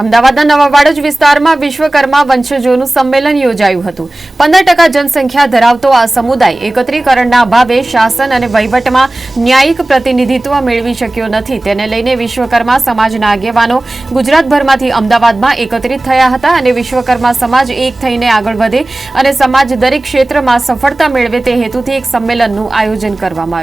અમદાવાદના નવા વાડજ વિસ્તારમાં વિશ્વકર્મા વંશજોનું સંમેલન યોજાયું હતું. પંદર ટકા જનસંખ્યા ધરાવતો આ સમુદાય એકત્રીકરણના અભાવે શાસન અને વહીવટમાં ન્યાયિક પ્રતિનિધિત્વ મેળવી શક્યો નથી. તેને લઈને વિશ્વકર્મા સમાજના આગેવાનો ગુજરાતભરમાંથી અમદાવાદમાં એકત્રિત થયા હતા અને વિશ્વકર્મા સમાજ એક થઈને આગળ વધે અને સમાજ દરેક ક્ષેત્રમાં સફળતા મેળવે તે હેતુથી એક સંમેલનનું આયોજન કરવામાં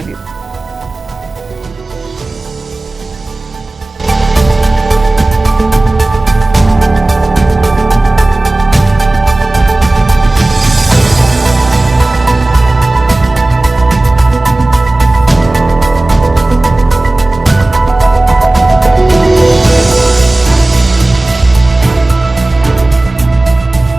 આવ્યું.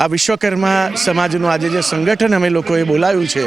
આ વિશ્વકર્મા સમાજનું આજે જે સંગઠન અમે લોકોએ બોલાવ્યું છે,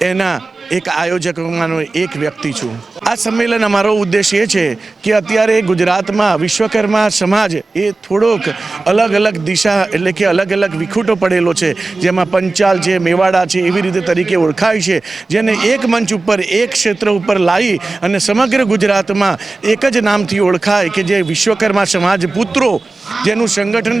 એના એક આયોજકોમાંનો એક વ્યક્તિ છું. આ સંમેલન અમારો ઉદ્દેશ એ છે કે અત્યારે ગુજરાતમાં વિશ્વકર્મા સમાજ એ થોડોક અલગ અલગ દિશા એટલે કે અલગ અલગ વિખૂટો પડેલો છે. જેમાં પંચાલ છે, મેવાડા છે, એવી રીતે તરીકે ઓળખાય છે. જેને એક મંચ ઉપર એક ક્ષેત્ર ઉપર લાવી અને સમગ્ર ગુજરાતમાં એક જ નામથી ઓળખાય કે જે વિશ્વકર્મા સમાજ પુત્રો જેનું સંગઠન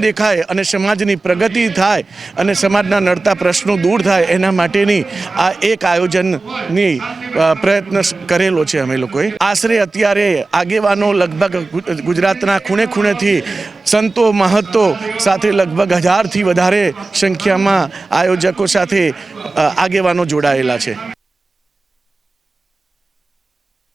દેખાય અને સમાજની પ્રગતિ થાય અને સમાજના નડતા પ્રશ્નો દૂર થાય એના માટેની આ એક આયોજનની પ્રયત્ન કરેલો છે અમે. લોકોએ. આશરે અત્યારે આગેવાનો લગભગ ગુજરાતના ખૂણે ખૂણેથી સંતો, મહંતો સાથે લગભગ હજારથી વધારે સંખ્યામાં આયોજકો સાથે આગેવાનો જોડાયેલા છે.